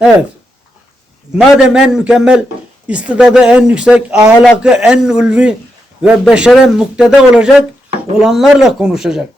Evet. Madem en mükemmel istidadı en yüksek, ahlakı en ulvi ve beşere mukteda olacak olanlarla konuşacak.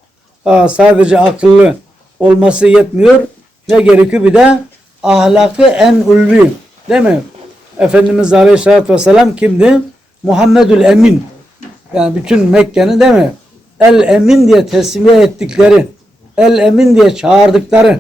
Ha, sadece akıllı olması yetmiyor. Ne gerekiyor bir de ahlakı en ulvi. Değil mi? Efendimiz Aleyhisselatü Vesselam kimdi? Muhammedül Emin. Yani bütün Mekke'nin değil mi? El Emin diye tesmiye ettikleri, El Emin diye çağırdıkları,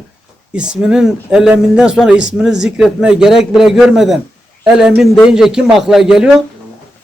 isminin El Emin'den sonra ismini zikretmeye gerek bile görmeden El Emin deyince kim akla geliyor?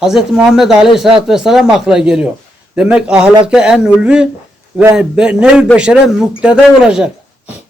Hz. Muhammed Aleyhisselatü Vesselam akla geliyor. Demek ahlakı en ulvi ve nev beşere mukteda olacak.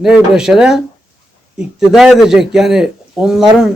Nev beşere iktida edecek yani onların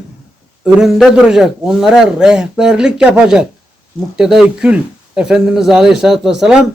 önünde duracak, onlara rehberlik yapacak. Muktedai kül Efendimiz Aleyhisselatü Vesselam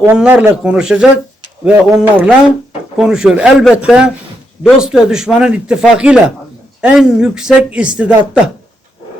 onlarla konuşacak ve onlarla konuşuyor. Elbette dost ve düşmanın ittifakıyla en yüksek istidatta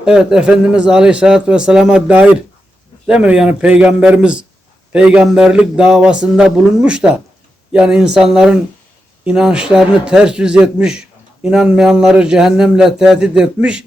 evet Efendimiz Aleyhisselatü Vesselam'a dair değil mi? Yani peygamberimiz peygamberlik davasında bulunmuş da yani insanların inançlarını ters yüz etmiş, inanmayanları cehennemle tehdit etmiş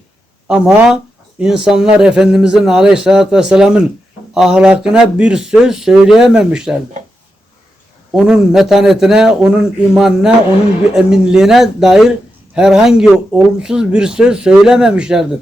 ama insanlar Efendimizin Aleyhisselatü Vesselam'ın ahlakına bir söz söyleyememişlerdi. Onun metanetine, onun imanına, onun eminliğine dair herhangi olumsuz bir söz söylememişlerdir.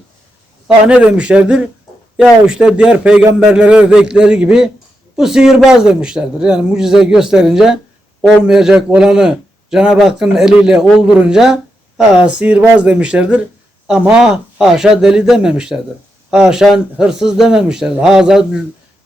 Ha ne demişlerdir? Ya işte diğer peygamberlere dedikleri gibi bu sihirbaz demişlerdir. Yani mucize gösterince olmayacak olanı Cenab-ı Hakk'ın eliyle oldurunca ha sihirbaz demişlerdir. Ama haşa deli dememişlerdir. Haşa hırsız dememişlerdir. Haşa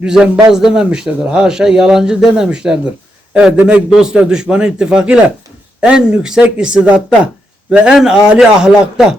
düzenbaz dememişlerdir. Haşa yalancı dememişlerdir. Evet demek dost ve düşmanın ittifakıyla en yüksek istidatta ve en âli ahlakta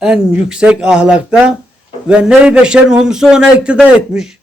en yüksek ahlakta ve nevi beşerin humsu ona iktida etmiş.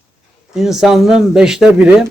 İnsanlığın beşte biri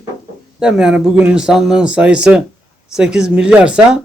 değil mi? Yani bugün insanlığın sayısı 8 milyarsa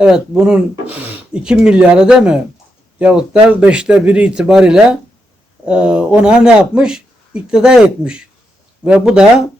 evet bunun 2 milyarı değil mi? Yahut da beşte biri itibariyle e, ona ne yapmış? İktida etmiş. Ve bu da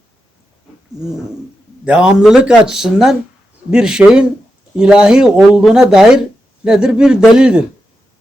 devamlılık açısından bir şeyin ilahi olduğuna dair nedir? Bir delildir.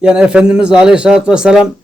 Yani Efendimiz Aleyhisselatü Vesselam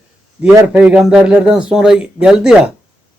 diğer peygamberlerden sonra geldi ya.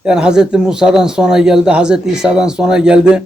Yani Hazreti Musa'dan sonra geldi, Hazreti İsa'dan sonra geldi.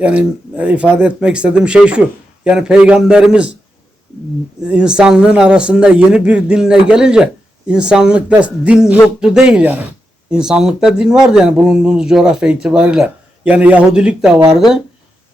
Yani e, ifade etmek istediğim şey şu. Yani peygamberimiz insanlığın arasında yeni bir dinle gelince insanlıkta din yoktu değil yani. İnsanlıkta din vardı yani bulunduğumuz coğrafya itibariyle. Yani Yahudilik de vardı,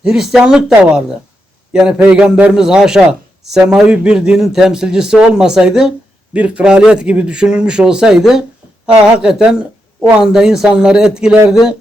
Hristiyanlık da vardı. Yani peygamberimiz haşa semavi bir dinin temsilcisi olmasaydı bir kraliyet gibi düşünülmüş olsaydı ha hakikaten o anda insanları etkilerdi.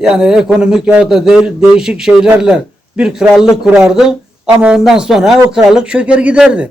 Yani ekonomik ya da de- değişik şeylerle bir krallık kurardı ama ondan sonra o krallık çöker giderdi.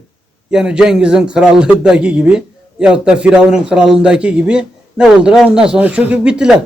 Yani Cengiz'in krallığındaki gibi yahut da Firavun'un krallığındaki gibi ne oldular ondan sonra çöküp gittiler.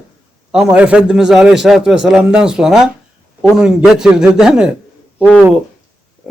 Ama Efendimiz Aleyhisselatü Vesselam'dan sonra onun getirdi değil mi? O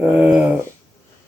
e,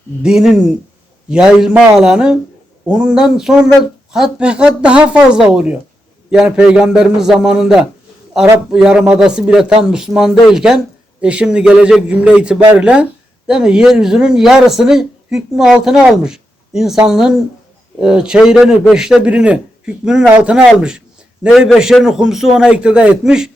dinin yayılma alanı onundan sonra kat be kat daha fazla oluyor. Yani peygamberimiz zamanında Arap Yarımadası bile tam Müslüman değilken e şimdi gelecek cümle itibariyle değil mi? Yeryüzünün yarısını hükmü altına almış. İnsanlığın e, çeyreğini, beşte birini hükmünün altına almış. Nevi beşerin humsu ona iktida etmiş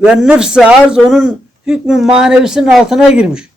ve nıfs-ı arz onun hükmün manevisinin altına girmiş.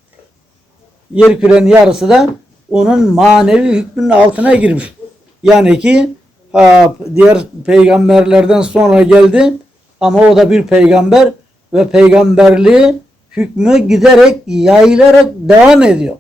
Yer kürenin yarısı da onun manevi hükmünün altına girmiş. Yani ki ha, diğer peygamberlerden sonra geldi ama o da bir peygamber ve peygamberliği hükmü giderek yayılarak devam ediyor.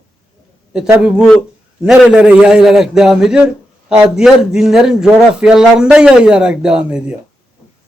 E tabi bu nerelere yayılarak devam ediyor? Ha diğer dinlerin coğrafyalarında yayılarak devam ediyor.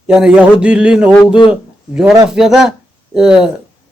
Yani Yahudiliğin olduğu coğrafyada e,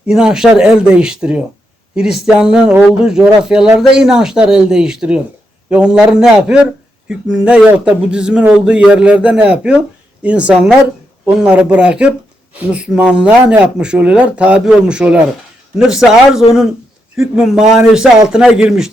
inançlar el değiştiriyor. Hristiyanlığın olduğu coğrafyalarda inançlar el değiştiriyor. Ve onların ne yapıyor? Hükmünde yahut da Budizmin olduğu yerlerde ne yapıyor? İnsanlar onları bırakıp Müslümanlığa ne yapmış oluyorlar? Tabi olmuş oluyorlar. Nıfs-ı arz onun hükmün manevisi altına girmiş.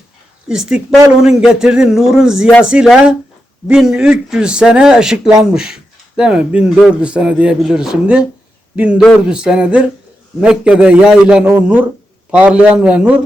İstikbal onun getirdiği nurun ziyasıyla 1300 sene ışıklanmış. Değil mi? 1400 sene diyebiliriz şimdi. 1400 senedir Mekke'de yayılan o nur, parlayan ve nur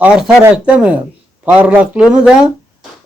artarak değil mi? Parlaklığını da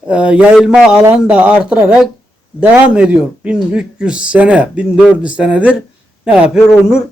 e, yayılma alanını da artırarak devam ediyor. 1300 sene, 1400 senedir ne yapıyor? Onur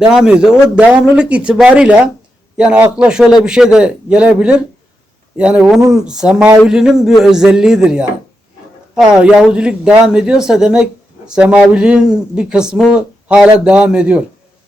devam ediyor. O devamlılık itibarıyla yani akla şöyle bir şey de gelebilir. Yani onun semaviliğinin bir özelliğidir yani. Ha Yahudilik devam ediyorsa demek semaviliğin bir kısmı hala devam ediyor.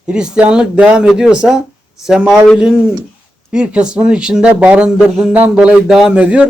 Hristiyanlık devam ediyorsa semaviliğin bir kısmının içinde barındırdığından dolayı devam ediyor.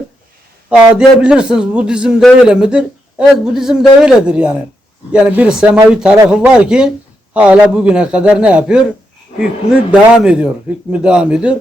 Ha diyebilirsiniz Budizm de öyle midir? Evet Budizm de öyledir yani. Yani bir semavi tarafı var ki hala bugüne kadar ne yapıyor? Hükmü devam ediyor. Hükmü devam ediyor.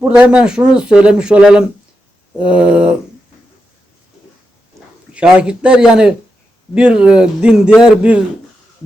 Burada hemen şunu söylemiş olalım. Ee, şakitler yani bir e, din diğer bir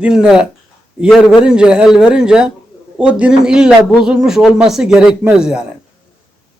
dinle yer verince, el verince o dinin illa bozulmuş olması gerekmez yani.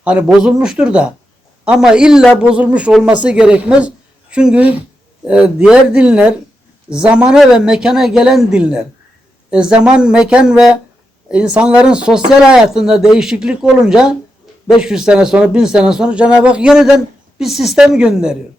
Hani bozulmuştur da ama illa bozulmuş olması gerekmez. Çünkü e, diğer dinler zamana ve mekana gelen dinler. E, zaman, mekan ve insanların sosyal hayatında değişiklik olunca 500 sene sonra, 1000 sene sonra Cenab-ı Hak yeniden bir sistem gönderiyor.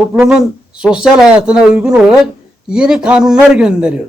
Toplumun sosyal hayatına uygun olarak yeni kanunlar gönderiyor.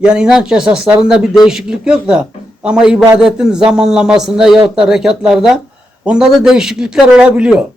Yani inanç esaslarında bir değişiklik yok da ama ibadetin zamanlamasında yahut da rekatlarda onda da değişiklikler olabiliyor.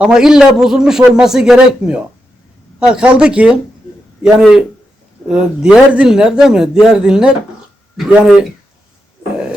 Ama illa bozulmuş olması gerekmiyor. Ha kaldı ki yani e, diğer dinler değil mi? Diğer dinler yani e,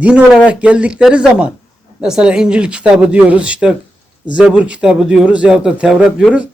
din olarak geldikleri zaman mesela İncil kitabı diyoruz işte Zebur kitabı diyoruz yahut da Tevrat diyoruz.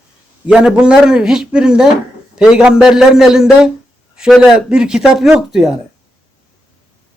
Yani bunların hiçbirinde peygamberlerin elinde şöyle bir kitap yoktu yani.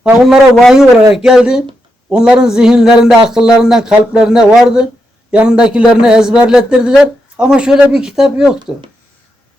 Ha onlara vahiy olarak geldi. Onların zihinlerinde, akıllarında, kalplerinde vardı. Yanındakilerini ezberlettirdiler. Ama şöyle bir kitap yoktu.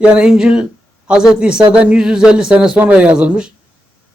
Yani İncil Hazreti İsa'dan 150 sene sonra yazılmış.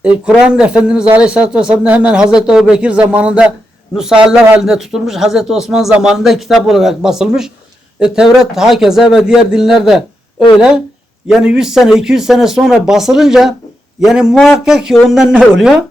E, Kur'an Efendimiz Aleyhisselatü Vesselam'da hemen Hazreti Ebu Bekir zamanında nusahaller halinde tutulmuş. Hazreti Osman zamanında kitap olarak basılmış. E, Tevrat hakeza ve diğer dinler de öyle. Yani 100 sene 200 sene sonra basılınca yani muhakkak ki ondan ne oluyor?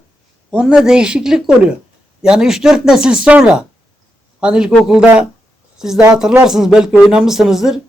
Onunla değişiklik oluyor. Yani 3-4 nesil sonra hani ilkokulda siz de hatırlarsınız belki oynamışsınızdır.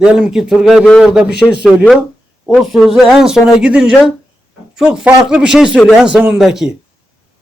Diyelim ki Turgay Bey orada bir şey söylüyor. O sözü en sona gidince çok farklı bir şey söylüyor en sonundaki.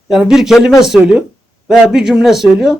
Yani bir kelime söylüyor veya bir cümle söylüyor.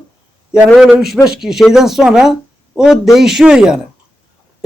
Yani öyle 3-5 şeyden sonra o değişiyor yani.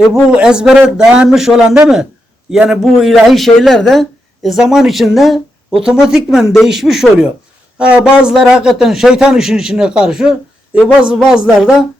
E bu ezbere dayanmış olan değil mi? Yani bu ilahi şeyler de e, zaman içinde otomatikmen değişmiş oluyor. Ha, bazıları hakikaten şeytan işin içine karışıyor. E bazı bazıları da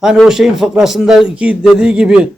hani o şeyin fıkrasındaki dediği gibi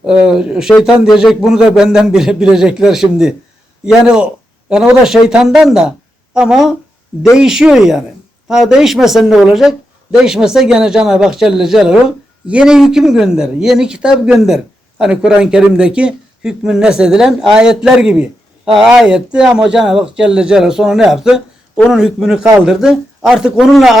e, şeytan diyecek bunu da benden bile bilecekler şimdi. Yani o, yani o da şeytandan da ama değişiyor yani. Ha değişmese ne olacak? Değişmese gene Cenab-ı Hak Celle Celaluhu yeni hüküm gönder, yeni kitap gönder. Hani Kur'an-ı Kerim'deki hükmün nesedilen ayetler gibi. Ha, ayetti ama Cenab-ı Hak Celle Celaluhu sonra ne yaptı? Onun hükmünü kaldırdı. Artık onunla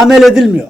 amel edilmiyor.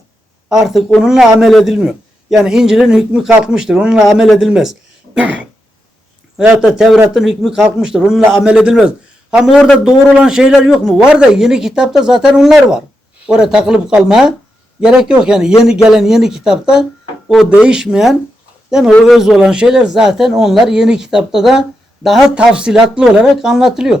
Artık onunla amel edilmiyor. Yani İncil'in hükmü kalkmıştır. Onunla amel edilmez. Veyahut da Tevrat'ın hükmü kalkmıştır. Onunla amel edilmez. Ama orada doğru olan şeyler yok mu? Var da yeni kitapta zaten onlar var. Oraya takılıp kalmaya gerek yok. Yani yeni gelen yeni kitapta o değişmeyen mi? O öz olan şeyler zaten onlar yeni kitapta da daha tafsilatlı olarak anlatılıyor.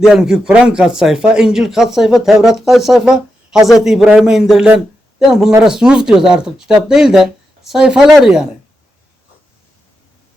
Diyelim ki Kur'an kaç sayfa, İncil kaç sayfa, Tevrat kaç sayfa, Hazreti İbrahim'e indirilen mi? Bunlara suhuf diyoruz artık kitap değil de sayfalar yani.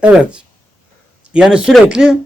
Evet. Yani sürekli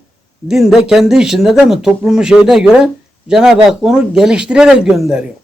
dinde kendi içinde değil mi? Toplumun şeyine göre Cenab-ı Hak onu geliştirerek gönderiyor.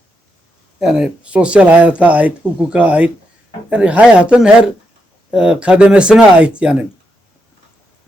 Yani sosyal hayata ait, hukuka ait, yani hayatın her e, kademesine ait yani.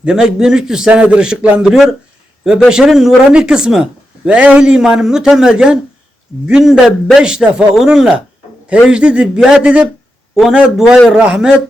Demek 1300 senedir ışıklandırıyor ve beşerin nurani kısmı ve ehli imanın mütemelyen günde beş defa onunla tecdid biat edip ona duayı rahmet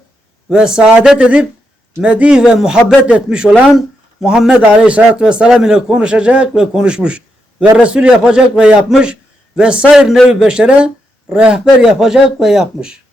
ve saadet edip medih ve muhabbet etmiş olan Muhammed Aleyhisselatü Vesselam ile konuşacak ve konuşmuş ve Resul yapacak ve yapmış ve sayr nevi beşere rehber yapacak ve yapmış.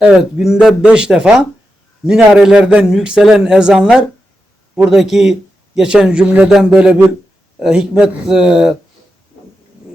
Evet günde beş defa minarelerden yükselen ezanlar buradaki geçen cümleden böyle bir e, hikmet e,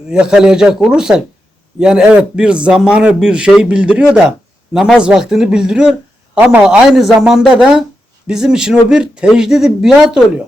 yakalayacak olursak yani evet bir zamanı bir şey bildiriyor da namaz vaktini bildiriyor Ama aynı zamanda da bizim için o bir tecdidi biat oluyor.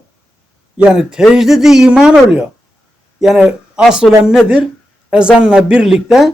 Yani tecdidi iman oluyor. Yani asıl olan nedir? Ezanla birlikte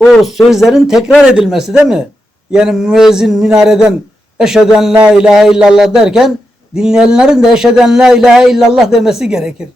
o sözlerin tekrar edilmesi değil mi? Yani müezzin minareden eşhedü en la ilahe illallah derken dinleyenlerin de eşhedü en la ilahe illallah demesi gerekir.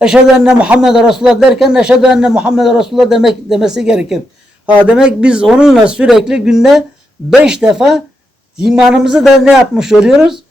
Eşhedü enne Muhammed Resulullah derken eşhedü enne Muhammed Resulullah demek demesi gerekir. Ha demek biz onunla sürekli günde beş defa imanımızı da ne yapmış oluyoruz?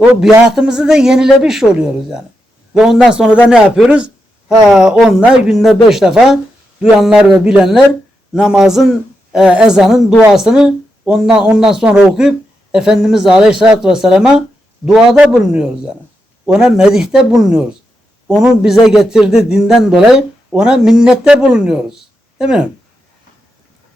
O biatımızı da yenilemiş oluyoruz yani. Ve ondan sonra da ne yapıyoruz? Ha onunla günde beş defa duyanlar ve bilenler namazın e, ezanın duasını ondan ondan sonra okuyup Efendimiz Aleyhisselatü Vesselam'a duada bulunuyoruz yani. Ona medihte bulunuyoruz. Onun bize getirdiği dinden dolayı ona minnette bulunuyoruz. Değil mi?